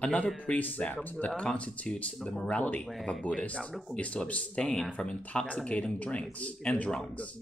Another precept that constitutes the morality of a Buddhist is to abstain from intoxicating drinks and drugs.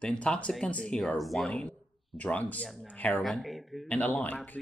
The intoxicants here are wine, drugs, heroin, and alike.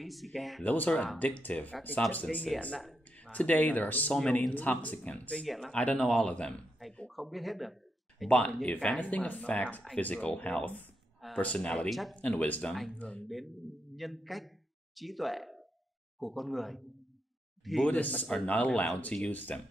Those are addictive substances. Today, there are so many intoxicants. I don't know all of them. But if anything affect physical health, personality, and wisdom, Buddhists are not allowed to use them.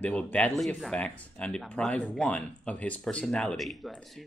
They will badly affect and deprive one of his personality.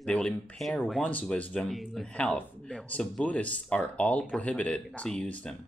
They will impair one's wisdom and health. So Buddhists are all prohibited to use them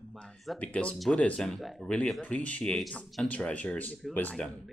because Buddhism really appreciates and treasures wisdom.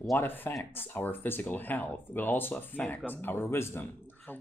What affects our physical health will also affect our wisdom.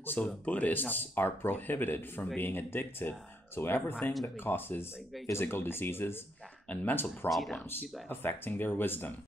So Buddhists are prohibited from being addicted to everything that causes physical diseases and mental problems affecting their wisdom.